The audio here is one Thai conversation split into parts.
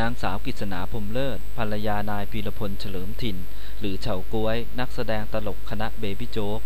นางสาวกิษณาพรมเลิศภรรยานายพีรพลเฉลิมถิ่น หรือเฉาก้วย นักแสดงตลกคณะเบบี้โจ๊ก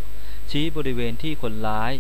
ชี้บริเวณที่คนร้าย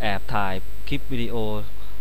แอบถ่ายคลิปวิดีโอ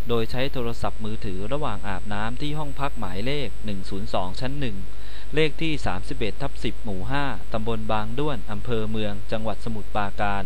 โดยใช้โทรศัพท์มือถือระหว่างอาบน้ำที่ห้องพักหมายเลข 102 ชั้น 1 เลขที่ 31ทับ10 หมู่ 5 ตำบลบางด้วน อำเภอเมือง จังหวัดสมุทรปราการ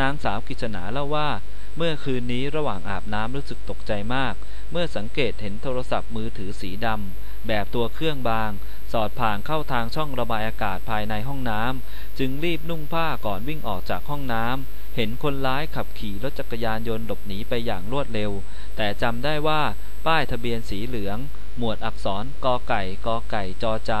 นางสาวกิษณาเล่าว่าเมื่อคืนนี้ระหว่างอาบน้ำรู้สึกตกใจมาก เมื่อสังเกตเห็นโทรศัพท์มือถือสีดำ แบบตัวเครื่องบาง สอดผ่านเข้าทางช่องระบายอากาศภายในห้องน้ำจึงรีบนุ่งผ้าก่อนวิ่งออกจากห้องน้ำเห็นคนร้ายขับขี่รถจักรยานยนต์หลบหนีไปอย่างรวดเร็ว แต่จำได้ว่าป้ายทะเบียนสีเหลือง หมวดอักษรกอไก่กอไก่จอจา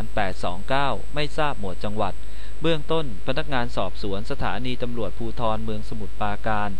น 829 ไม่ทราบหมวดจังหวัด เบื้องต้นพนักงานสอบสวนสถานีตำรวจภูธรเมืองสมุทรปราการ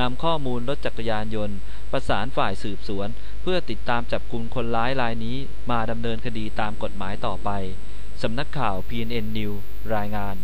นำข้อมูลรถจักรยานยนต์ ประสานฝ่ายสืบสวน เพื่อติดตามจับกลุ่มคนร้ายรายนี้มาดำเนินคดีตามกฎหมายต่อไป สำนักข่าว PNN News รายงาน